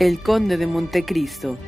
El Conde de Montecristo,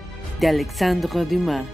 de Alexandre Dumas.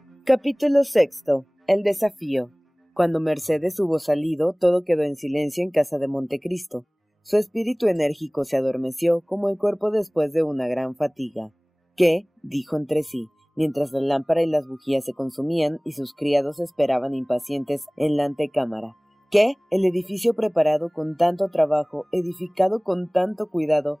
Capítulo sexto. El desafío. Cuando Mercedes hubo salido, todo quedó en silencio en casa de Montecristo. Su espíritu enérgico se adormeció como el cuerpo después de una gran fatiga. ¿Qué? dijo entre sí, mientras la lámpara y las bujías se consumían y sus criados esperaban impacientes en la antecámara. ¿Qué? El edificio preparado con tanto trabajo, edificado con tanto cuidado,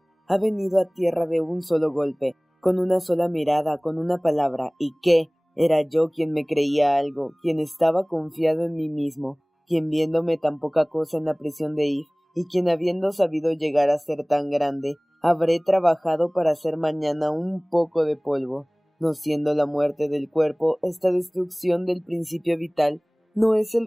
ha venido a tierra de un solo golpe, con una sola mirada, con una palabra, y qué? Era yo quien me creía algo, quien estaba confiado en mí mismo, quien viéndome tan poca cosa en la prisión de If, y quien habiendo sabido llegar a ser tan grande, habré trabajado para hacer mañana un poco de polvo, no siendo la muerte del cuerpo esta destrucción del principio vital, no es el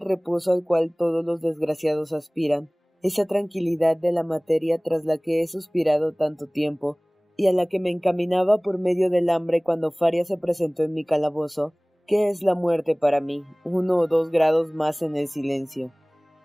reposo al cual todos los desgraciados aspiran, esa tranquilidad de la materia tras la que he suspirado tanto tiempo, y a la que me encaminaba por medio del hambre cuando Faria se presentó en mi calabozo, ¿qué es la muerte para mí? Uno o dos grados más en el silencio.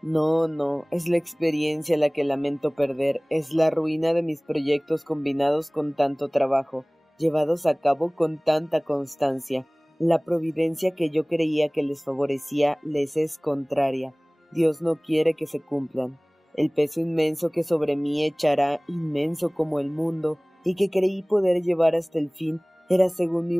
No, no, es la experiencia la que lamento perder, es la ruina de mis proyectos combinados con tanto trabajo, llevados a cabo con tanta constancia. La providencia que yo creía que les favorecía les es contraria. Dios no quiere que se cumplan. El peso inmenso que sobre mí echará, inmenso como el mundo, y que creí poder llevar hasta el fin, era según mi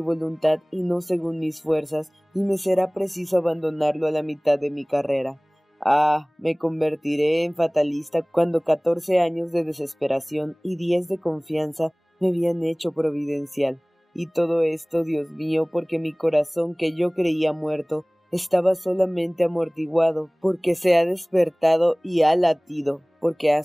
voluntad y no según mis fuerzas, y me será preciso abandonarlo a la mitad de mi carrera. Ah, me convertiré en fatalista cuando catorce años de desesperación y diez de confianza me habían hecho providencial. Y todo esto, Dios mío, porque mi corazón que yo creía muerto estaba solamente amortiguado, porque se ha despertado y ha latido, porque ha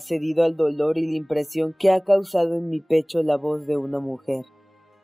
cedido al dolor y la impresión que ha causado en mi pecho la voz de una mujer.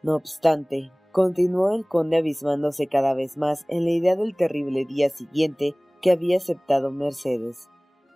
No obstante, continuó el conde abismándose cada vez más en la idea del terrible día siguiente que había aceptado Mercedes.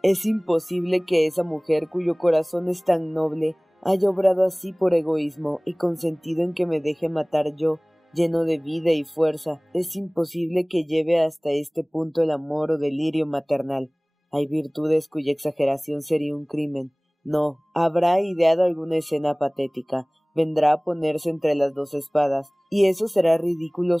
Es imposible que esa mujer cuyo corazón es tan noble haya obrado así por egoísmo y consentido en que me deje matar yo, lleno de vida y fuerza. Es imposible que lleve hasta este punto el amor o delirio maternal. Hay virtudes cuya exageración sería un crimen. No, habrá ideado alguna escena patética, vendrá a ponerse entre las dos espadas, y eso será ridículo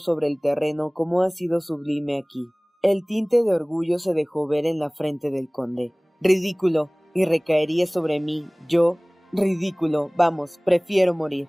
sobre el terreno como ha sido sublime aquí. El tinte de orgullo se dejó ver en la frente del conde. Ridículo. Y recaería sobre mí. Yo. Ridículo. Vamos, prefiero morir.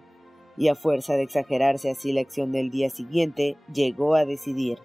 Y a fuerza de exagerarse así la acción del día siguiente, llegó a decidir.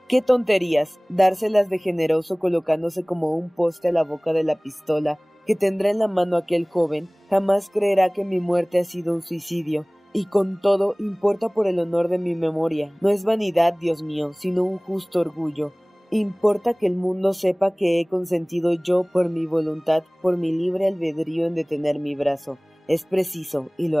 ¡Qué tonterías! Dárselas de generoso colocándose como un poste a la boca de la pistola que tendrá en la mano aquel joven, jamás creerá que mi muerte ha sido un suicidio, y con todo importa por el honor de mi memoria. No es vanidad, Dios mío, sino un justo orgullo, Importa que el mundo sepa que he consentido yo por mi voluntad, por mi libre albedrío en detener mi brazo. Es preciso, y lo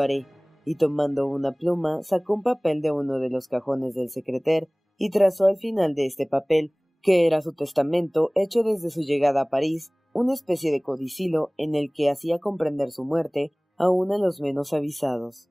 haré. Y tomando una pluma, sacó un papel de uno de los cajones del secreter y trazó al final de este papel, que era su testamento hecho desde su llegada a París, una especie de codicilo en el que hacía comprender su muerte aun a los menos avisados.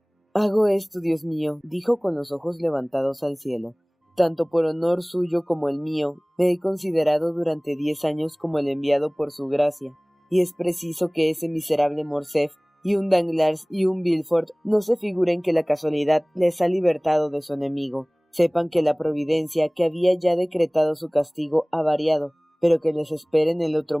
Hago esto, Dios mío, dijo con los ojos levantados al cielo. Tanto por honor suyo como el mío, me he considerado durante diez años como el enviado por su gracia, y es preciso que ese miserable Morcerf y un Danglars y un Villefort no se figuren que la casualidad les ha libertado de su enemigo. Sepan que la providencia que había ya decretado su castigo ha variado, pero que les espera en el otro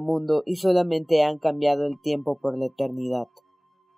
mundo y solamente han cambiado el tiempo por la eternidad.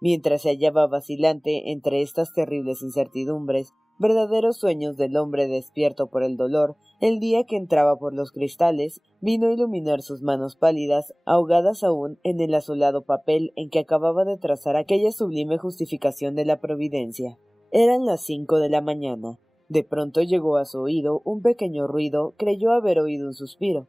Mientras se hallaba vacilante entre estas terribles incertidumbres, verdaderos sueños del hombre despierto por el dolor, el día que entraba por los cristales, vino a iluminar sus manos pálidas, ahogadas aún en el azulado papel en que acababa de trazar aquella sublime justificación de la providencia. Eran las cinco de la mañana. De pronto llegó a su oído un pequeño ruido, creyó haber oído un suspiro.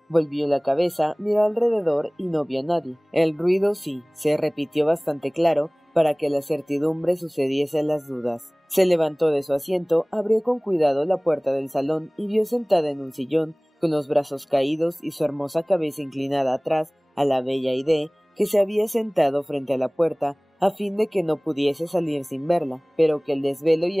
Volvió la cabeza, miró alrededor y no vio a nadie. El ruido sí, se repitió bastante claro, para que la certidumbre sucediese a las dudas. Se levantó de su asiento, abrió con cuidado la puerta del salón y vio sentada en un sillón, con los brazos caídos y su hermosa cabeza inclinada atrás, a la bella Idea, que se había sentado frente a la puerta, a fin de que no pudiese salir sin verla, pero que el desvelo y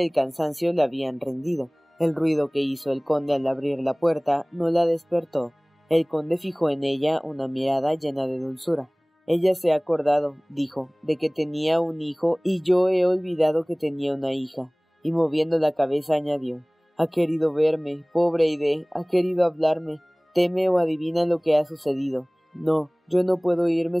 el cansancio la habían rendido. El ruido que hizo el conde al abrir la puerta no la despertó. El conde fijó en ella una mirada llena de dulzura. Ella se ha acordado, dijo, de que tenía un hijo y yo he olvidado que tenía una hija. Y moviendo la cabeza añadió, ha querido verme, pobre Ide, ha querido hablarme, teme o adivina lo que ha sucedido. No, yo no puedo irme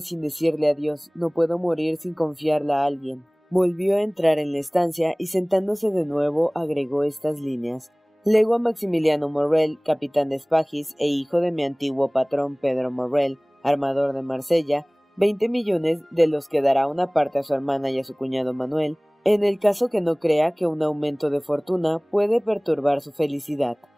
sin decirle adiós, no puedo morir sin confiarla a alguien. Volvió a entrar en la estancia y sentándose de nuevo agregó estas líneas. Lego a Maximiliano Morrel, capitán de Spagis e hijo de mi antiguo patrón Pedro Morrel, armador de Marsella, veinte millones de los que dará una parte a su hermana y a su cuñado Manuel, en el caso que no crea que un aumento de fortuna puede perturbar su felicidad.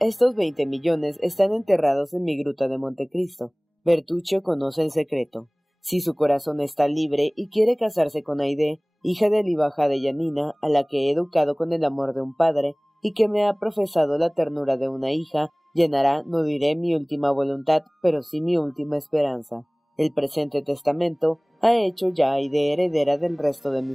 Estos veinte millones están enterrados en mi gruta de Montecristo. Bertuccio conoce el secreto. Si su corazón está libre y quiere casarse con Aide, hija de Libaja de Yanina, a la que he educado con el amor de un padre, y que me ha profesado la ternura de una hija, llenará, no diré mi última voluntad, pero sí mi última esperanza. El presente testamento ha hecho ya Aide heredera del resto de mi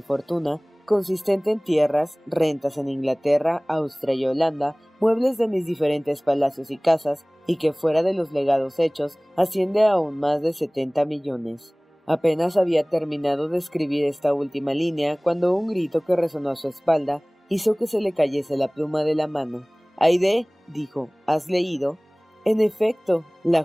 fortuna, consistente en tierras, rentas en Inglaterra, Austria y Holanda, muebles de mis diferentes palacios y casas, y que fuera de los legados hechos asciende a aún más de setenta millones. Apenas había terminado de escribir esta última línea cuando un grito que resonó a su espalda hizo que se le cayese la pluma de la mano. Aide, dijo, ¿has leído? En efecto, la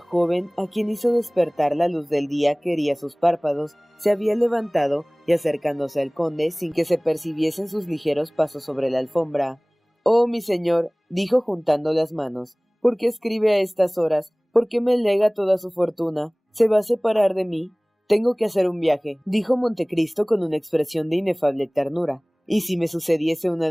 joven, a quien hizo despertar la luz del día que hería sus párpados, se había levantado y acercándose al conde sin que se percibiesen sus ligeros pasos sobre la alfombra. Oh, mi señor, dijo juntando las manos, ¿por qué escribe a estas horas? ¿Por qué me lega toda su fortuna? ¿Se va a separar de mí? Tengo que hacer un viaje, dijo Montecristo con una expresión de inefable ternura. Y si me sucediese una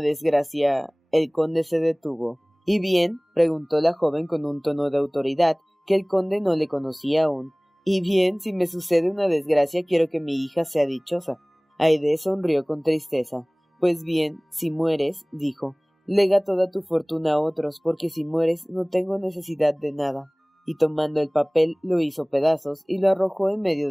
desgracia. El conde se detuvo. ¿Y bien? preguntó la joven con un tono de autoridad que el conde no le conocía aún. Y bien, si me sucede una desgracia, quiero que mi hija sea dichosa. Aide sonrió con tristeza. Pues bien, si mueres, dijo, lega toda tu fortuna a otros, porque si mueres no tengo necesidad de nada. Y tomando el papel lo hizo pedazos y lo arrojó en medio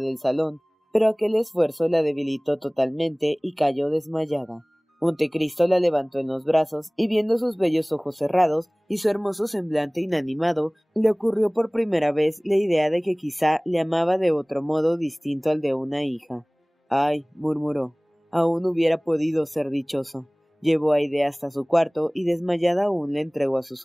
del salón, pero aquel esfuerzo la debilitó totalmente y cayó desmayada. Montecristo la levantó en los brazos y viendo sus bellos ojos cerrados y su hermoso semblante inanimado, le ocurrió por primera vez la idea de que quizá le amaba de otro modo distinto al de una hija. Ay, murmuró, aún hubiera podido ser dichoso. Llevó a Idea hasta su cuarto y desmayada aún le entregó a sus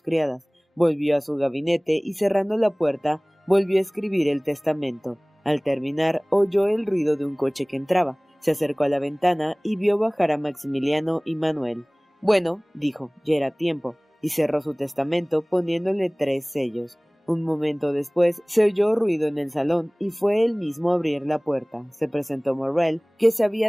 criadas. Volvió a su gabinete y cerrando la puerta, volvió a escribir el testamento. Al terminar, oyó el ruido de un coche que entraba. Se acercó a la ventana y vio bajar a Maximiliano y Manuel. Bueno, dijo, ya era tiempo, y cerró su testamento poniéndole tres sellos. Un momento después se oyó ruido en el salón y fue él mismo a abrir la puerta. Se presentó Morrel, que se había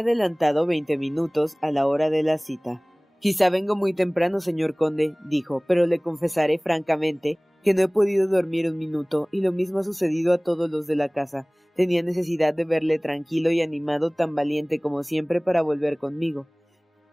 adelantado veinte minutos a la hora de la cita. Quizá vengo muy temprano, señor conde, dijo, pero le confesaré francamente que no he podido dormir un minuto, y lo mismo ha sucedido a todos los de la casa. Tenía necesidad de verle tranquilo y animado, tan valiente como siempre, para volver conmigo.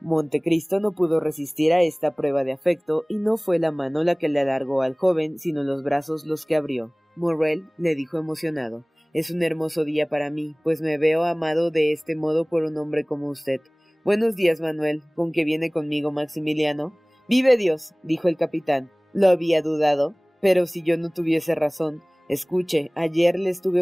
Montecristo no pudo resistir a esta prueba de afecto, y no fue la mano la que le alargó al joven, sino los brazos los que abrió. Morrel le dijo emocionado Es un hermoso día para mí, pues me veo amado de este modo por un hombre como usted. Buenos días, Manuel. ¿Con qué viene conmigo Maximiliano? Vive Dios, dijo el capitán. Lo había dudado. Pero si yo no tuviese razón, escuche, ayer le estuve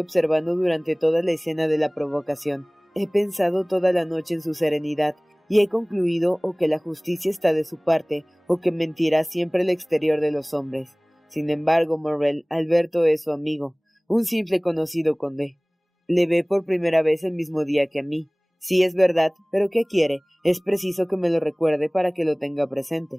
observando durante toda la escena de la provocación. He pensado toda la noche en su serenidad, y he concluido o que la justicia está de su parte, o que mentirá siempre el exterior de los hombres. Sin embargo, Morrel, Alberto es su amigo, un simple conocido conde. Le ve por primera vez el mismo día que a mí. Sí es verdad, pero ¿qué quiere? Es preciso que me lo recuerde para que lo tenga presente.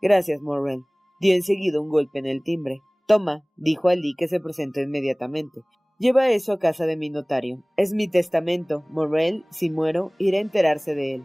Gracias, Morrel. Dio enseguida un golpe en el timbre. Toma, dijo Ali, que se presentó inmediatamente. Lleva eso a casa de mi notario. Es mi testamento. Morrel, si muero, iré a enterarse de él.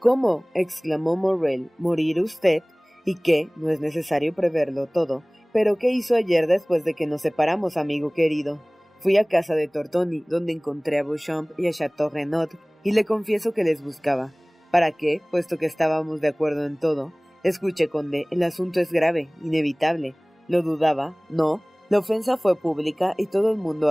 ¿Cómo? exclamó Morrel. ¿Morir usted? ¿Y qué? No es necesario preverlo todo. Pero ¿qué hizo ayer después de que nos separamos, amigo querido? Fui a casa de Tortoni, donde encontré a Beauchamp y a Chateau Renaud, y le confieso que les buscaba. ¿Para qué? Puesto que estábamos de acuerdo en todo. Escuche, conde, el asunto es grave, inevitable. ¿Lo dudaba? No. La ofensa fue pública y todo el mundo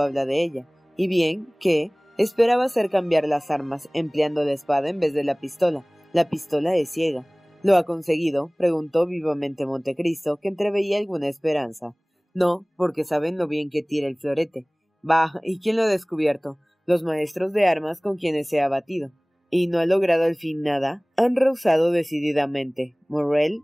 habla de ella. Y bien, ¿qué? Esperaba hacer cambiar las armas, empleando la espada en vez de la pistola. La pistola es ciega. ¿Lo ha conseguido? preguntó vivamente Montecristo, que entreveía alguna esperanza. No, porque saben lo bien que tira el florete. Bah, ¿y quién lo ha descubierto? Los maestros de armas con quienes se ha batido y no ha logrado al fin nada, han rehusado decididamente. Morrel,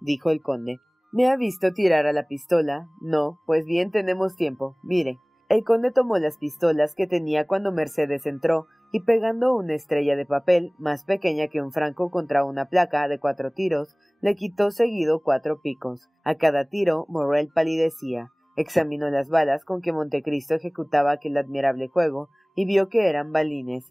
dijo el conde. ¿Me ha visto tirar a la pistola? No, pues bien tenemos tiempo. Mire. El conde tomó las pistolas que tenía cuando Mercedes entró, y pegando una estrella de papel, más pequeña que un franco contra una placa de cuatro tiros, le quitó seguido cuatro picos. A cada tiro, Morrel palidecía. Examinó las balas con que Montecristo ejecutaba aquel admirable juego, y vio que eran balines,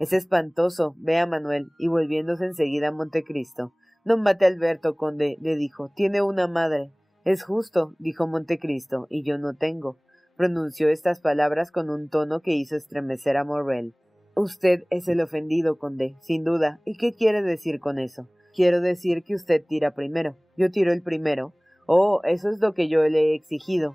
es espantoso. Vea, Manuel, y volviéndose enseguida a Montecristo. A Alberto, conde, le dijo. Tiene una madre. Es justo, dijo Montecristo, y yo no tengo. Pronunció estas palabras con un tono que hizo estremecer a Morrel. Usted es el ofendido, conde, sin duda. ¿Y qué quiere decir con eso? Quiero decir que usted tira primero. Yo tiro el primero. Oh, eso es lo que yo le he exigido,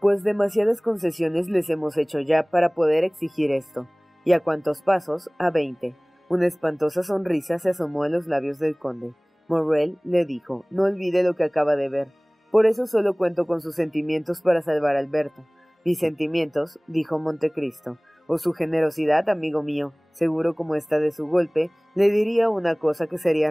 pues demasiadas concesiones les hemos hecho ya para poder exigir esto. ¿Y a cuántos pasos? A veinte. Una espantosa sonrisa se asomó a los labios del conde. Morrel le dijo No olvide lo que acaba de ver. Por eso solo cuento con sus sentimientos para salvar a Alberto. Mis sentimientos, dijo Montecristo, o su generosidad, amigo mío, seguro como está de su golpe, le diría una cosa que sería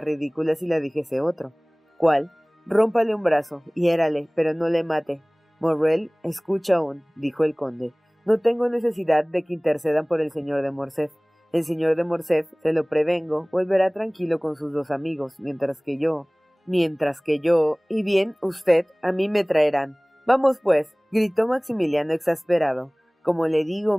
ridícula si la dijese otro. ¿Cuál? Rómpale un brazo, hiérale, pero no le mate. Morrel, escucha aún, dijo el conde. No tengo necesidad de que intercedan por el señor de Morcerf. El señor de Morcerf, se lo prevengo, volverá tranquilo con sus dos amigos, mientras que yo. Mientras que yo. Y bien, usted, a mí me traerán. Vamos, pues, gritó Maximiliano exasperado. Como le digo,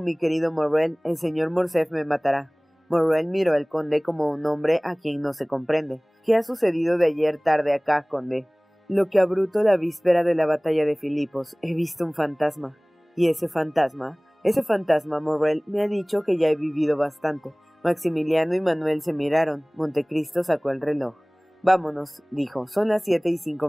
mi querido Morrel, el señor Morcerf me matará. Morrel miró al conde como un hombre a quien no se comprende. ¿Qué ha sucedido de ayer tarde acá, conde? Lo que abruto la víspera de la batalla de Filipos. He visto un fantasma. Y ese fantasma, ese fantasma Morrel me ha dicho que ya he vivido bastante. Maximiliano y Manuel se miraron. Montecristo sacó el reloj. Vámonos, dijo. Son las siete y cinco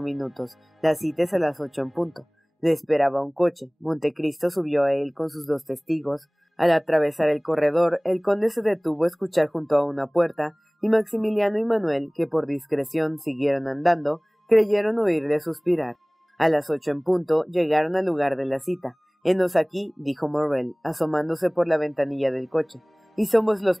minutos. La cita es a las ocho en punto. Le esperaba un coche. Montecristo subió a él con sus dos testigos. Al atravesar el corredor, el conde se detuvo a escuchar junto a una puerta, y Maximiliano y Manuel, que por discreción siguieron andando, creyeron oírle suspirar. A las ocho en punto llegaron al lugar de la cita. Henos aquí, dijo Morrel, asomándose por la ventanilla del coche. Y somos los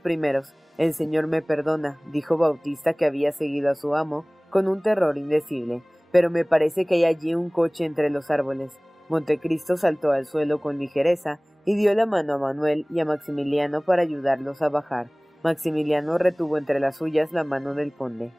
primeros. El señor me perdona, dijo Bautista, que había seguido a su amo, con un terror indecible. Pero me parece que hay allí un coche entre los árboles. Montecristo saltó al suelo con ligereza y dio la mano a Manuel y a Maximiliano para ayudarlos a bajar. Maximiliano retuvo entre las suyas la mano del conde.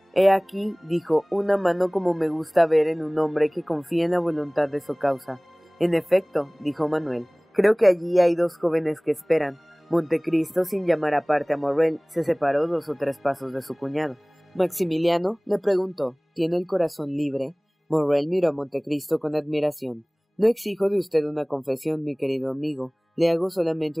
He aquí, dijo, una mano como me gusta ver en un hombre que confía en la voluntad de su causa. En efecto, dijo Manuel, creo que allí hay dos jóvenes que esperan. Montecristo, sin llamar aparte a Morrel, se separó dos o tres pasos de su cuñado. Maximiliano le preguntó ¿Tiene el corazón libre? Morrel miró a Montecristo con admiración. No exijo de usted una confesión, mi querido amigo. Le hago solamente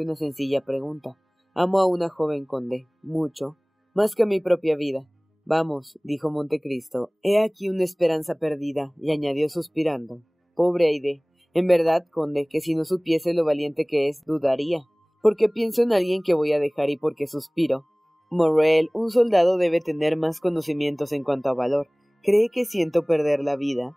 una sencilla pregunta. Amo a una joven conde, mucho, más que a mi propia vida. Vamos, dijo Montecristo, he aquí una esperanza perdida, y añadió suspirando. Pobre Aide. En verdad, conde, que si no supiese lo valiente que es, dudaría. Porque pienso en alguien que voy a dejar y porque suspiro. Morrel, un soldado debe tener más conocimientos en cuanto a valor. Cree que siento perder la vida,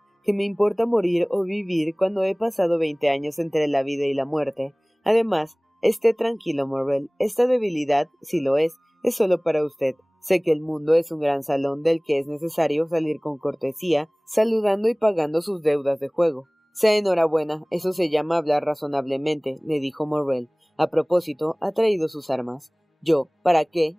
que me importa morir o vivir cuando he pasado veinte años entre la vida y la muerte. Además, esté tranquilo, Morrel. Esta debilidad, si lo es, es solo para usted. Sé que el mundo es un gran salón del que es necesario salir con cortesía, saludando y pagando sus deudas de juego. Sea enhorabuena, eso se llama hablar razonablemente, le dijo Morrel. A propósito, ha traído sus armas. Yo, ¿para qué?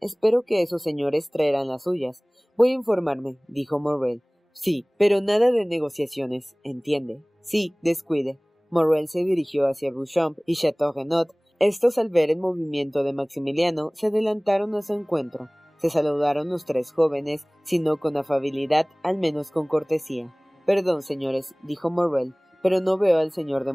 Espero que esos señores traerán las suyas. Voy a informarme, dijo Morrel. Sí, pero nada de negociaciones, entiende. Sí, descuide. Morrel se dirigió hacia Bouchamp y Chateau Renaud. Estos, al ver el movimiento de Maximiliano, se adelantaron a su encuentro. Se saludaron los tres jóvenes, si no con afabilidad, al menos con cortesía. Perdón, señores, dijo Morrel, pero no veo al señor de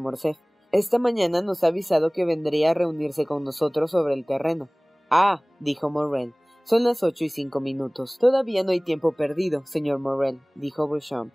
Morcerf. Esta mañana nos ha avisado que vendría a reunirse con nosotros sobre el terreno. Ah, dijo Morrel, son las ocho y cinco minutos. Todavía no hay tiempo perdido, señor Morrel, dijo Beauchamp.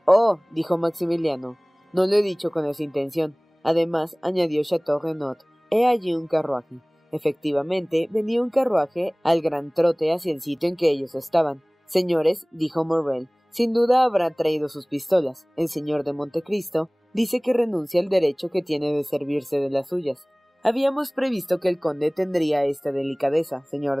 Oh, dijo Maximiliano, no lo he dicho con esa intención. Además, añadió Chateau Renaud, he allí un carruaje. Efectivamente, venía un carruaje al gran trote hacia el sitio en que ellos estaban. Señores, dijo Morrel, sin duda habrá traído sus pistolas. El señor de Montecristo dice que renuncia al derecho que tiene de servirse de las suyas. Habíamos previsto que el conde tendría esta delicadeza, señor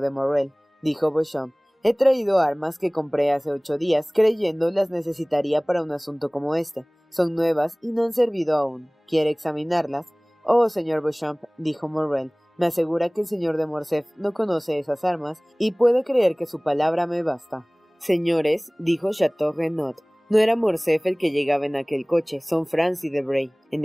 de Morrel, dijo Beauchamp. He traído armas que compré hace ocho días, creyendo las necesitaría para un asunto como este. Son nuevas y no han servido aún. ¿Quiere examinarlas? Oh, señor Beauchamp, dijo Morrel, me asegura que el señor de Morcerf no conoce esas armas y puede creer que su palabra me basta. Señores, dijo Chateau Renaud, no era Morcerf el que llegaba en aquel coche, son Franz y Debray. En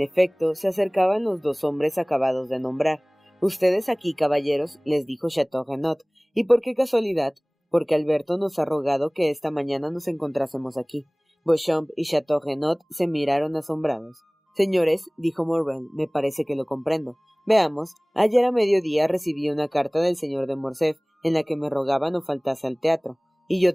efecto, se acercaban los dos hombres acabados de nombrar. Ustedes aquí, caballeros, les dijo Chateau Renaud. ¿Y por qué casualidad? Porque Alberto nos ha rogado que esta mañana nos encontrásemos aquí. Beauchamp y Chateau Renaud se miraron asombrados. Señores, dijo Morrel, me parece que lo comprendo. Veamos, ayer a mediodía recibí una carta del señor de Morcerf en la que me rogaba no faltase al teatro. Y yo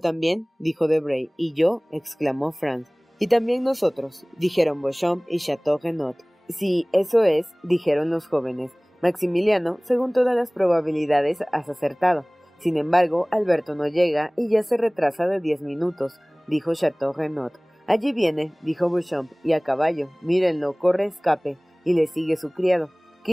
también, dijo Debray. Y yo, exclamó Franz. Y también nosotros, dijeron Beauchamp y Chateau Renaud. Sí, eso es, dijeron los jóvenes. Maximiliano, según todas las probabilidades, has acertado. Sin embargo, Alberto no llega y ya se retrasa de diez minutos, dijo Chateau Renaud. Allí viene, dijo Beauchamp, y a caballo. Mírenlo, corre escape, y le sigue su criado. Qué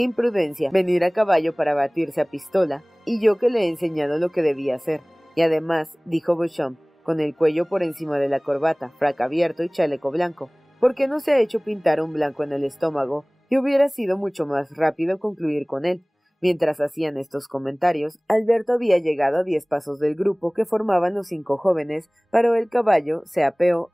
imprudencia, venir a caballo para batirse a pistola, y yo que le he enseñado lo que debía hacer. Y además, dijo Beauchamp, con el cuello por encima de la corbata, frac abierto y chaleco blanco, ¿por qué no se ha hecho pintar un blanco en el estómago? Y hubiera sido mucho más rápido concluir con él. Mientras hacían estos comentarios, Alberto había llegado a diez pasos del grupo que formaban los cinco jóvenes, paró el caballo, se apeó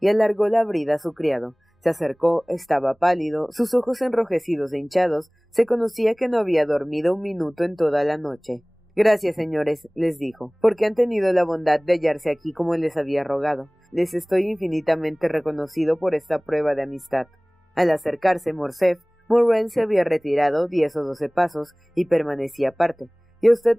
y alargó la brida a su criado. Se acercó, estaba pálido, sus ojos enrojecidos e hinchados, se conocía que no había dormido un minuto en toda la noche. Gracias, señores, les dijo, porque han tenido la bondad de hallarse aquí como les había rogado. Les estoy infinitamente reconocido por esta prueba de amistad. Al acercarse, Morcerf Morrel se había retirado diez o doce pasos y permanecía aparte. Y a usted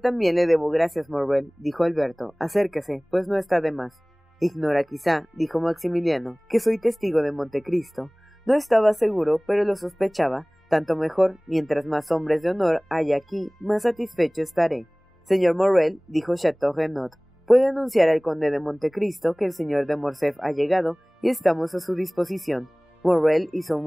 también le debo gracias, Morrel, dijo Alberto. Acérquese, pues no está de más. Ignora quizá, dijo Maximiliano, que soy testigo de Montecristo. No estaba seguro, pero lo sospechaba. Tanto mejor, mientras más hombres de honor haya aquí, más satisfecho estaré. Señor Morrel, dijo Chateau Renaud, puede anunciar al conde de Montecristo que el señor de Morcerf ha llegado y estamos a su disposición. Morrel hizo un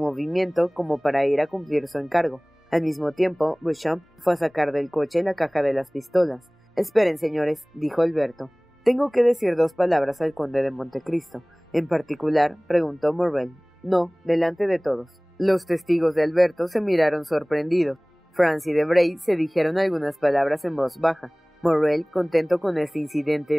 movimiento como para ir a cumplir su encargo. Al mismo tiempo, Beauchamp fue a sacar del coche la caja de las pistolas. Esperen, señores, dijo Alberto. Tengo que decir dos palabras al conde de Montecristo. En particular, preguntó Morrel. No, delante de todos. Los testigos de Alberto se miraron sorprendidos. Franz y Debray se dijeron algunas palabras en voz baja. Morrel, contento con este incidente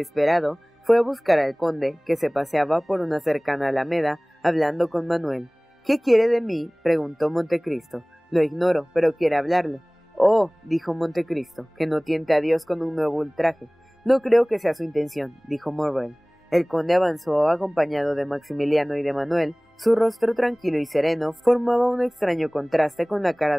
esperado, fue a buscar al conde, que se paseaba por una cercana alameda, hablando con Manuel. ¿Qué quiere de mí? preguntó Montecristo. Lo ignoro, pero quiere hablarle. Oh, dijo Montecristo, que no tiente a Dios con un nuevo ultraje. No creo que sea su intención, dijo Morrel. El conde avanzó acompañado de Maximiliano y de Manuel. Su rostro tranquilo y sereno formaba un extraño contraste con la cara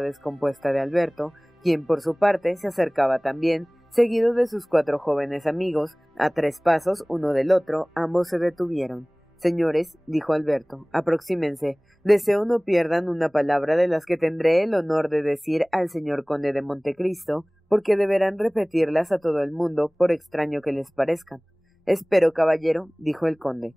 descompuesta de Alberto, quien por su parte se acercaba también, seguido de sus cuatro jóvenes amigos, a tres pasos uno del otro, ambos se detuvieron. Señores, dijo Alberto, aproxímense. Deseo no pierdan una palabra de las que tendré el honor de decir al señor conde de Montecristo, porque deberán repetirlas a todo el mundo, por extraño que les parezca. Espero, caballero, dijo el conde.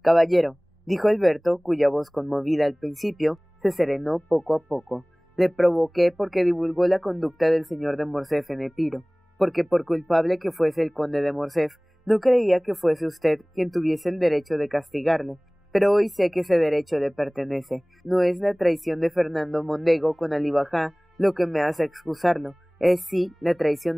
Caballero, dijo Alberto, cuya voz conmovida al principio se serenó poco a poco. Le provoqué porque divulgó la conducta del señor de Morcef en Epiro, porque por culpable que fuese el conde de Morcef, no creía que fuese usted quien tuviese el derecho de castigarle, pero hoy sé que ese derecho le pertenece. No es la traición de Fernando Mondego con Alibajá lo que me hace excusarlo, es sí la traición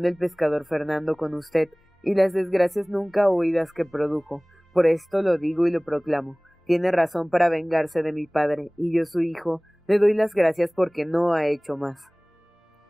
del pescador Fernando con usted y las desgracias nunca oídas que produjo. Por esto lo digo y lo proclamo. Tiene razón para vengarse de mi padre, y yo su hijo le doy las gracias porque no ha hecho más.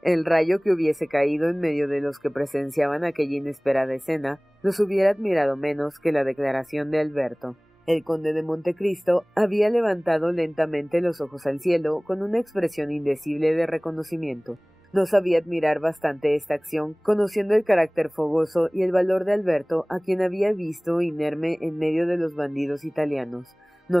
El rayo que hubiese caído en medio de los que presenciaban aquella inesperada escena los hubiera admirado menos que la declaración de Alberto. El conde de Montecristo había levantado lentamente los ojos al cielo con una expresión indecible de reconocimiento. No sabía admirar bastante esta acción, conociendo el carácter fogoso y el valor de Alberto, a quien había visto inerme en medio de los bandidos italianos. No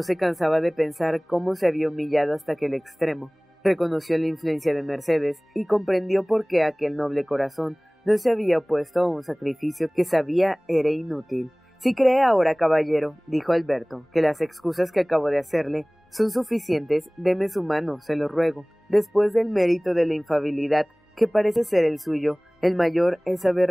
se cansaba de pensar cómo se había humillado hasta aquel extremo. Reconoció la influencia de Mercedes y comprendió por qué aquel noble corazón no se había opuesto a un sacrificio que sabía era inútil. Si cree ahora, caballero, dijo Alberto, que las excusas que acabo de hacerle son suficientes, deme su mano, se lo ruego. Después del mérito de la infabilidad, que parece ser el suyo, el mayor es saber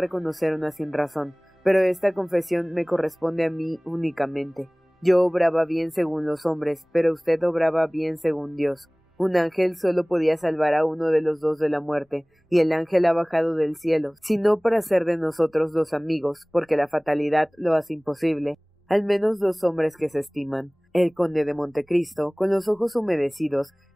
reconocer una sin razón, pero esta confesión me corresponde a mí únicamente. Yo obraba bien según los hombres, pero usted obraba bien según Dios. Un ángel solo podía salvar a uno de los dos de la muerte, y el ángel ha bajado del cielo, sino para hacer de nosotros dos amigos, porque la fatalidad lo hace imposible, al menos dos hombres que se estiman. El conde de Montecristo, con los ojos humedecidos,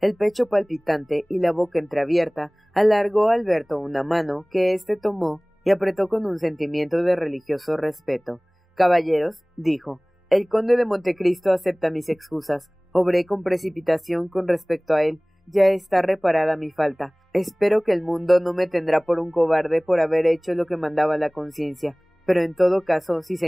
el pecho palpitante y la boca entreabierta, alargó a Alberto una mano que éste tomó y apretó con un sentimiento de religioso respeto. Caballeros, dijo, el conde de Montecristo acepta mis excusas. Obré con precipitación con respecto a él. Ya está reparada mi falta. Espero que el mundo no me tendrá por un cobarde por haber hecho lo que mandaba la conciencia. Pero en todo caso, si se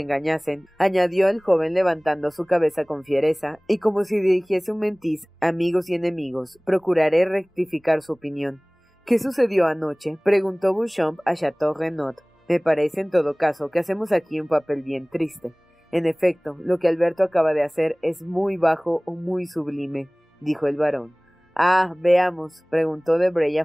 engañasen, añadió el joven levantando su cabeza con fiereza, y como si dirigiese un mentiz, amigos y enemigos, procuraré rectificar su opinión. ¿Qué sucedió anoche? preguntó Bouchamp a Chateau Renaud. Me parece en todo caso que hacemos aquí un papel bien triste. En efecto, lo que Alberto acaba de hacer es muy bajo o muy sublime, dijo el varón. Ah, veamos, preguntó de Bray a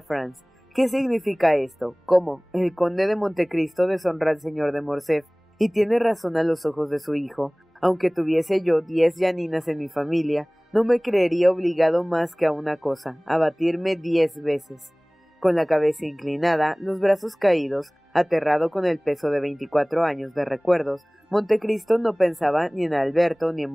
Franz. ¿Qué significa esto? ¿Cómo? El conde de Montecristo deshonra al señor de Morcerf, y tiene razón a los ojos de su hijo. Aunque tuviese yo diez llaninas en mi familia, no me creería obligado más que a una cosa, a batirme diez veces. Con la cabeza inclinada, los brazos caídos, aterrado con el peso de veinticuatro años de recuerdos, Montecristo no pensaba ni en Alberto, ni en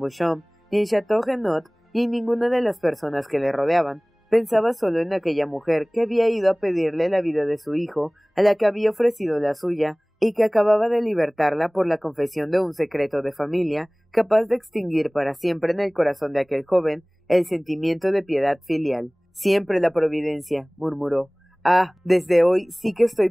Bouchon, ni en Chateau Renaud, ni en ninguna de las personas que le rodeaban. Pensaba solo en aquella mujer que había ido a pedirle la vida de su hijo, a la que había ofrecido la suya, y que acababa de libertarla por la confesión de un secreto de familia, capaz de extinguir para siempre en el corazón de aquel joven el sentimiento de piedad filial. Siempre la providencia, murmuró. Ah, desde hoy sí que estoy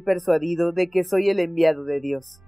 persuadido de que soy el enviado de Dios.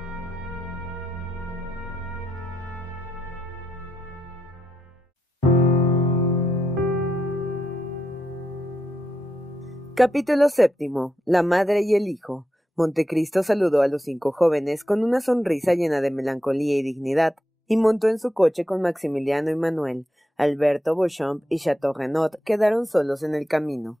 Capítulo séptimo. La madre y el hijo. Montecristo saludó a los cinco jóvenes con una sonrisa llena de melancolía y dignidad, y montó en su coche con Maximiliano y Manuel. Alberto, Beauchamp y Chateau Renaud quedaron solos en el camino.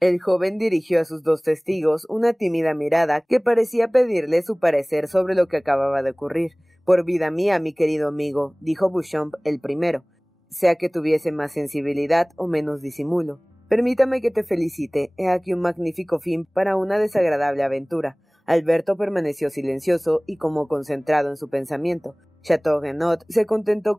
El joven dirigió a sus dos testigos una tímida mirada que parecía pedirle su parecer sobre lo que acababa de ocurrir. Por vida mía, mi querido amigo, dijo Beauchamp el primero, sea que tuviese más sensibilidad o menos disimulo. Permítame que te felicite. He aquí un magnífico fin para una desagradable aventura. Alberto permaneció silencioso y como concentrado en su pensamiento. Chateau Renaud se contentó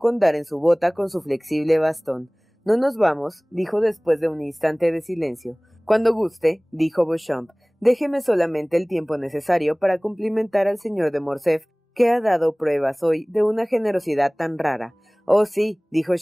con dar en su bota con su flexible bastón. No nos vamos, dijo después de un instante de silencio. Cuando guste, dijo Beauchamp, déjeme solamente el tiempo necesario para cumplimentar al señor de Morcerf que ha dado pruebas hoy de una generosidad tan rara. Oh sí, dijo.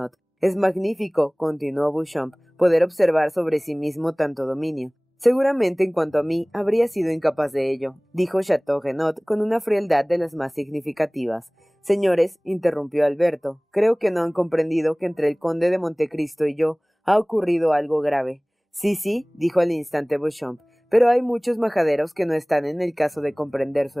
Es magnífico, continuó Beauchamp, poder observar sobre sí mismo tanto dominio. Seguramente en cuanto a mí habría sido incapaz de ello, dijo Chateau Renaud con una frialdad de las más significativas. Señores, interrumpió Alberto, creo que no han comprendido que entre el conde de Montecristo y yo ha ocurrido algo grave. Sí, sí, dijo al instante Beauchamp, pero hay muchos majaderos que no están en el caso de comprender su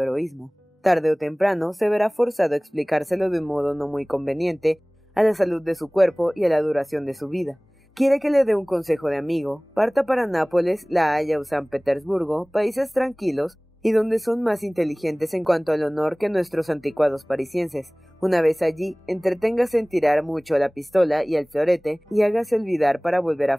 heroísmo. Tarde o temprano se verá forzado a explicárselo de un modo no muy conveniente a la salud de su cuerpo y a la duración de su vida. Quiere que le dé un consejo de amigo. Parta para Nápoles, La Haya o San Petersburgo, países tranquilos y donde son más inteligentes en cuanto al honor que nuestros anticuados parisienses. Una vez allí, entreténgase en tirar mucho la pistola y al florete y hágase olvidar para volver a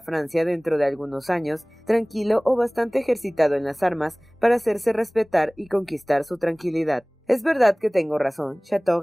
Francia dentro de algunos años, tranquilo o bastante ejercitado en las armas para hacerse respetar y conquistar su tranquilidad. Es verdad que tengo razón, Chateau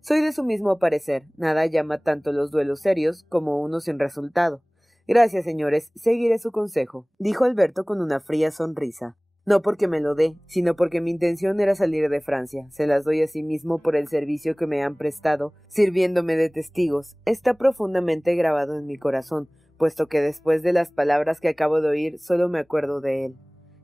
soy de su mismo parecer. Nada llama tanto los duelos serios como uno sin resultado. Gracias, señores. Seguiré su consejo, dijo Alberto con una fría sonrisa. No porque me lo dé, sino porque mi intención era salir de Francia. Se las doy a sí mismo por el servicio que me han prestado, sirviéndome de testigos. Está profundamente grabado en mi corazón, puesto que después de las palabras que acabo de oír solo me acuerdo de él.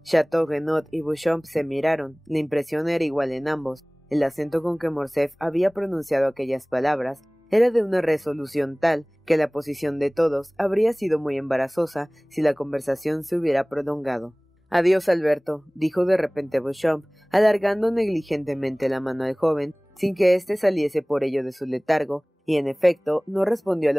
Chateau Renaud y Bouchamp se miraron. La impresión era igual en ambos. El acento con que Morcerf había pronunciado aquellas palabras era de una resolución tal que la posición de todos habría sido muy embarazosa si la conversación se hubiera prolongado. Adiós, Alberto, dijo de repente Beauchamp, alargando negligentemente la mano al joven, sin que éste saliese por ello de su letargo, y en efecto no respondió al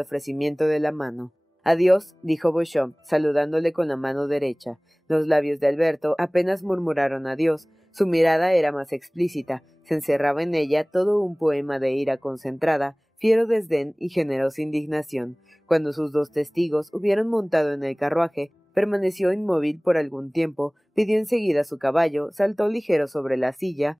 ofrecimiento de la mano. Adiós, dijo Beauchamp, saludándole con la mano derecha. Los labios de Alberto apenas murmuraron adiós, su mirada era más explícita, se encerraba en ella todo un poema de ira concentrada, fiero desdén y generosa indignación. Cuando sus dos testigos hubieron montado en el carruaje, permaneció inmóvil por algún tiempo, pidió enseguida su caballo, saltó ligero sobre la silla,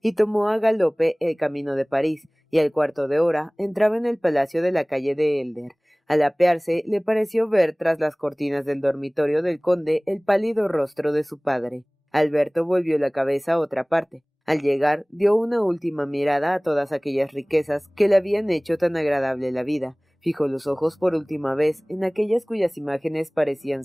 y tomó a galope el camino de París, y al cuarto de hora entraba en el palacio de la calle de Elder. Al apearse, le pareció ver tras las cortinas del dormitorio del conde el pálido rostro de su padre. Alberto volvió la cabeza a otra parte. Al llegar, dio una última mirada a todas aquellas riquezas que le habían hecho tan agradable la vida. Fijó los ojos por última vez en aquellas cuyas imágenes parecían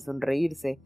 sonreírse,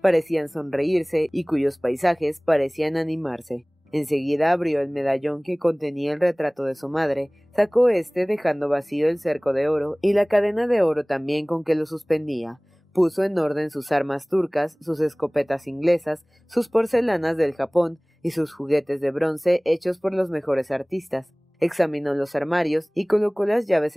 parecían sonreírse y cuyos paisajes parecían animarse. Enseguida abrió el medallón que contenía el retrato de su madre, sacó éste dejando vacío el cerco de oro y la cadena de oro también con que lo suspendía. Puso en orden sus armas turcas, sus escopetas inglesas, sus porcelanas del Japón y sus juguetes de bronce hechos por los mejores artistas. Examinó los armarios y colocó las llaves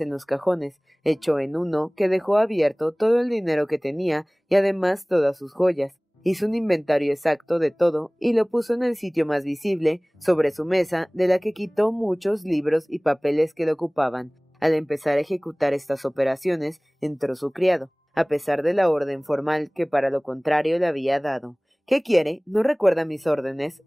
en los cajones, echó en uno que dejó abierto todo el dinero que tenía y además todas sus joyas hizo un inventario exacto de todo y lo puso en el sitio más visible, sobre su mesa, de la que quitó muchos libros y papeles que lo ocupaban. Al empezar a ejecutar estas operaciones, entró su criado, a pesar de la orden formal que para lo contrario le había dado. ¿Qué quiere? ¿No recuerda mis órdenes?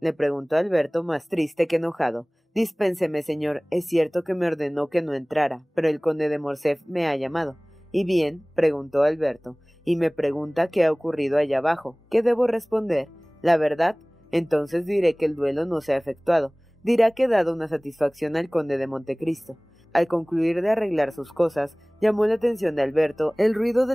le preguntó Alberto más triste que enojado. Dispénseme, señor. Es cierto que me ordenó que no entrara, pero el conde de Morcerf me ha llamado. ¿Y bien? preguntó Alberto y me pregunta qué ha ocurrido allá abajo. ¿Qué debo responder? ¿La verdad? Entonces diré que el duelo no se ha efectuado. Dirá que he dado una satisfacción al conde de Montecristo. Al concluir de arreglar sus cosas, llamó la atención de Alberto el ruido de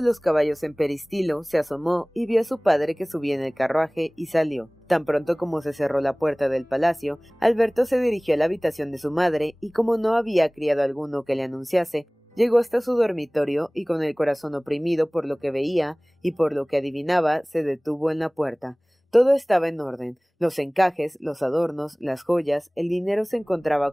los caballos en peristilo, se asomó y vio a su padre que subía en el carruaje y salió. Tan pronto como se cerró la puerta del palacio, Alberto se dirigió a la habitación de su madre y como no había criado alguno que le anunciase, Llegó hasta su dormitorio y con el corazón oprimido por lo que veía y por lo que adivinaba, se detuvo en la puerta. Todo estaba en orden. Los encajes, los adornos, las joyas, el dinero se encontraba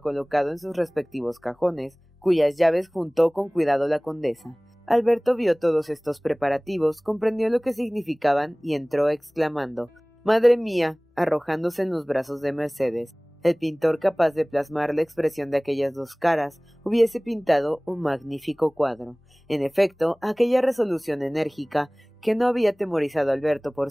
colocado en sus respectivos cajones, cuyas llaves juntó con cuidado la condesa. Alberto vio todos estos preparativos, comprendió lo que significaban y entró exclamando Madre mía, arrojándose en los brazos de Mercedes. El pintor capaz de plasmar la expresión de aquellas dos caras hubiese pintado un magnífico cuadro. En efecto, aquella resolución enérgica, que no había temorizado a Alberto por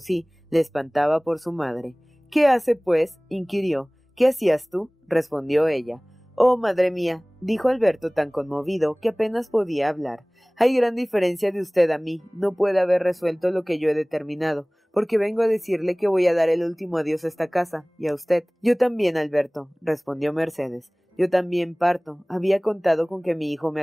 sí, le espantaba por su madre. ¿Qué hace, pues? inquirió. ¿Qué hacías tú? respondió ella. Oh, madre mía, dijo Alberto tan conmovido que apenas podía hablar. Hay gran diferencia de usted a mí. No puede haber resuelto lo que yo he determinado. Porque vengo a decirle que voy a dar el último adiós a esta casa, y a usted. Yo también, Alberto, respondió Mercedes. Yo también parto. Había contado con que mi hijo me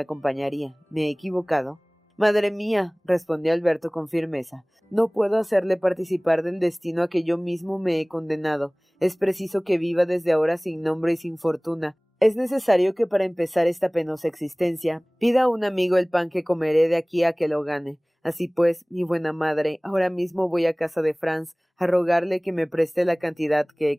acompañaría. ¿Me he equivocado? Madre mía, respondió Alberto con firmeza, no puedo hacerle participar del destino a que yo mismo me he condenado. Es preciso que viva desde ahora sin nombre y sin fortuna. Es necesario que para empezar esta penosa existencia pida a un amigo el pan que comeré de aquí a que lo gane. Así pues, mi buena madre, ahora mismo voy a casa de Franz a rogarle que me preste la cantidad que he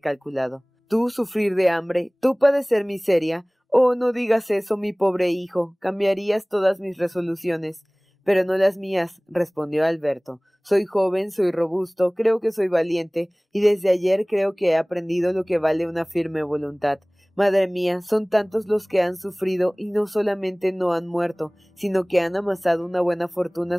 calculado. Tú sufrir de hambre, tú padecer miseria. Oh, no digas eso, mi pobre hijo. Cambiarías todas mis resoluciones. Pero no las mías, respondió Alberto. Soy joven, soy robusto, creo que soy valiente, y desde ayer creo que he aprendido lo que vale una firme voluntad. Madre mía, son tantos los que han sufrido y no solamente no han muerto, sino que han amasado una buena fortuna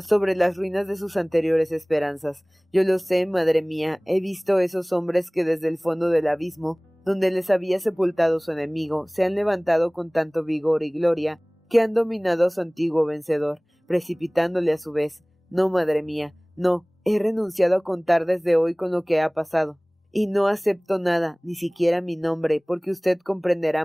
sobre las ruinas de sus anteriores esperanzas. Yo lo sé, madre mía, he visto esos hombres que desde el fondo del abismo, donde les había sepultado su enemigo, se han levantado con tanto vigor y gloria, que han dominado a su antiguo vencedor, precipitándole a su vez. No, madre mía, no, he renunciado a contar desde hoy con lo que ha pasado y no acepto nada, ni siquiera mi nombre, porque usted comprenderá,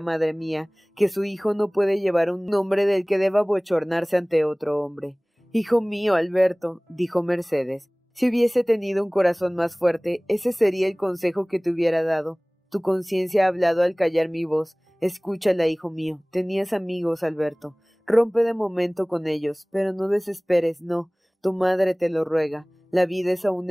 madre mía, que su hijo no puede llevar un nombre del que deba bochornarse ante otro hombre. Hijo mío, Alberto, dijo Mercedes, si hubiese tenido un corazón más fuerte, ese sería el consejo que te hubiera dado. Tu conciencia ha hablado al callar mi voz. Escúchala, hijo mío. Tenías amigos, Alberto. Rompe de momento con ellos, pero no desesperes, no. Tu madre te lo ruega. La vida es aún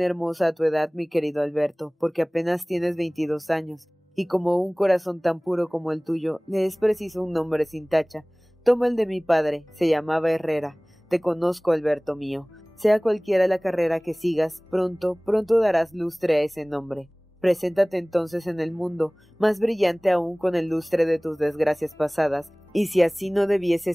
hermosa a tu edad, mi querido Alberto, porque apenas tienes veintidós años, y como un corazón tan puro como el tuyo, le es preciso un nombre sin tacha. Toma el de mi padre, se llamaba Herrera. Te conozco, Alberto mío. Sea cualquiera la carrera que sigas, pronto, pronto darás lustre a ese nombre. Preséntate entonces en el mundo, más brillante aún con el lustre de tus desgracias pasadas, y si así no debiese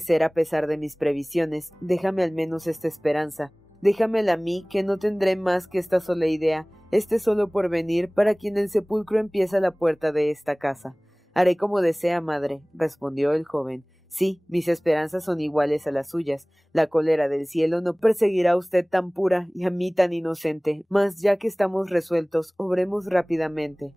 ser a pesar de mis previsiones, déjame al menos esta esperanza, Déjamela a mí, que no tendré más que esta sola idea, este solo porvenir, para quien el sepulcro empieza la puerta de esta casa. Haré como desea, madre, respondió el joven. Sí, mis esperanzas son iguales a las suyas. La cólera del cielo no perseguirá a usted tan pura y a mí tan inocente, mas ya que estamos resueltos, obremos rápidamente.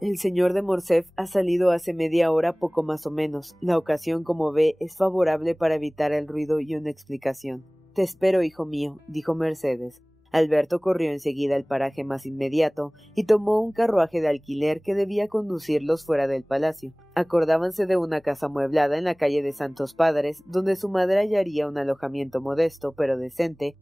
El señor de Morcerf ha salido hace media hora poco más o menos. La ocasión, como ve, es favorable para evitar el ruido y una explicación. Te espero, hijo mío, dijo Mercedes. Alberto corrió enseguida al paraje más inmediato y tomó un carruaje de alquiler que debía conducirlos fuera del palacio. Acordábanse de una casa amueblada en la calle de Santos Padres, donde su madre hallaría un alojamiento modesto pero decente,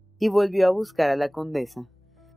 y volvió a buscar a la condesa.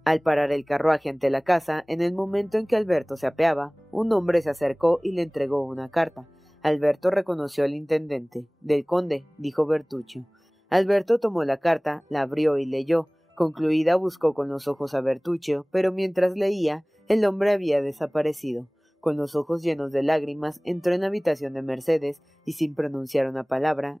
Al parar el carruaje ante la casa, en el momento en que Alberto se apeaba, un hombre se acercó y le entregó una carta. Alberto reconoció al intendente. Del conde, dijo Bertuccio. Alberto tomó la carta, la abrió y leyó. Concluida buscó con los ojos a Bertuccio, pero mientras leía, el hombre había desaparecido. Con los ojos llenos de lágrimas, entró en la habitación de Mercedes y sin pronunciar una palabra,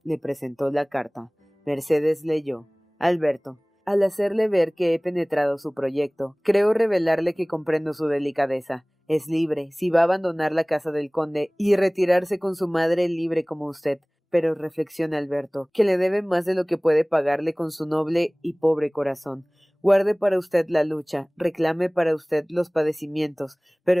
le presentó la carta. Mercedes leyó. Alberto, al hacerle ver que he penetrado su proyecto, creo revelarle que comprendo su delicadeza. Es libre, si va a abandonar la casa del conde y retirarse con su madre libre como usted. Pero reflexiona Alberto, que le debe más de lo que puede pagarle con su noble y pobre corazón. Guarde para usted la lucha, reclame para usted los padecimientos, pero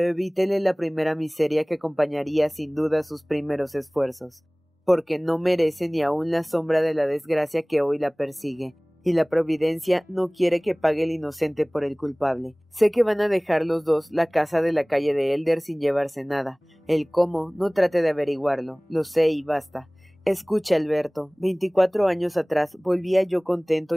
evítele la primera miseria que acompañaría sin duda sus primeros esfuerzos, porque no merece ni aun la sombra de la desgracia que hoy la persigue, y la providencia no quiere que pague el inocente por el culpable. Sé que van a dejar los dos la casa de la calle de Elder sin llevarse nada. El cómo no trate de averiguarlo, lo sé y basta. Escucha, Alberto. Veinticuatro años atrás volvía yo contento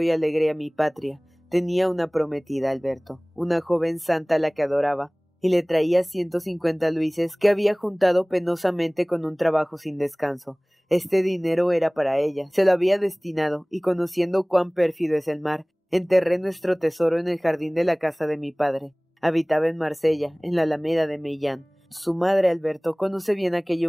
y alegre a mi patria. Tenía una prometida, Alberto, una joven santa la que adoraba, y le traía ciento cincuenta luises que había juntado penosamente con un trabajo sin descanso. Este dinero era para ella, se lo había destinado, y conociendo cuán pérfido es el mar, enterré nuestro tesoro en el jardín de la casa de mi padre. Habitaba en Marsella, en la Alameda de Mellán. Su madre, Alberto, conoce bien aquella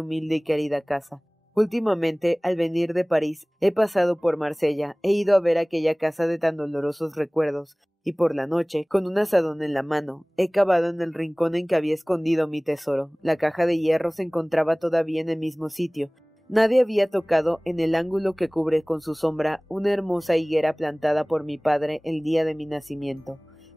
humilde y querida casa. Últimamente, al venir de París, he pasado por Marsella, he ido a ver aquella casa de tan dolorosos recuerdos, y por la noche, con un asadón en la mano, he cavado en el rincón en que había escondido mi tesoro. La caja de hierro se encontraba todavía en el mismo sitio. Nadie había tocado en el ángulo que cubre con su sombra una hermosa higuera plantada por mi padre el día de mi nacimiento.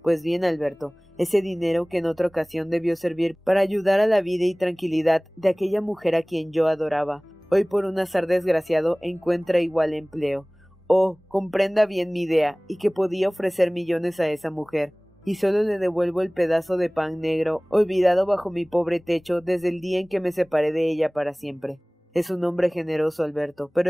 Pues bien, Alberto, ese dinero que en otra ocasión debió servir para ayudar a la vida y tranquilidad de aquella mujer a quien yo adoraba, hoy por un azar desgraciado encuentra igual empleo. Oh, comprenda bien mi idea, y que podía ofrecer millones a esa mujer, y solo le devuelvo el pedazo de pan negro, olvidado bajo mi pobre techo desde el día en que me separé de ella para siempre. Es un hombre generoso, Alberto, pero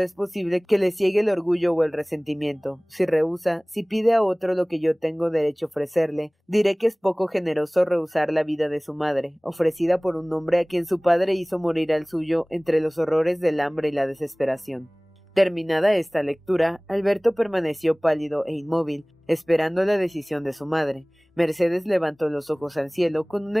es posible que le ciegue el orgullo o el resentimiento. Si rehúsa, si pide a otro lo que yo tengo derecho a ofrecerle, diré que es poco generoso rehusar la vida de su madre, ofrecida por un hombre a quien su padre hizo morir al suyo entre los horrores del hambre y la desesperación. Terminada esta lectura, Alberto permaneció pálido e inmóvil, esperando la decisión de su madre. Mercedes levantó los ojos al cielo con una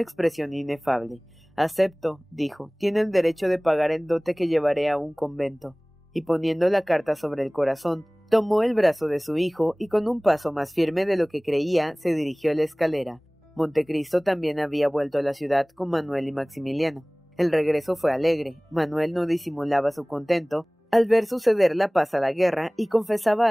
expresión inefable. Acepto, dijo, tiene el derecho de pagar el dote que llevaré a un convento. Y poniendo la carta sobre el corazón, tomó el brazo de su hijo y con un paso más firme de lo que creía se dirigió a la escalera. Montecristo también había vuelto a la ciudad con Manuel y Maximiliano. El regreso fue alegre. Manuel no disimulaba su contento, al ver suceder la paz a la guerra y confesaba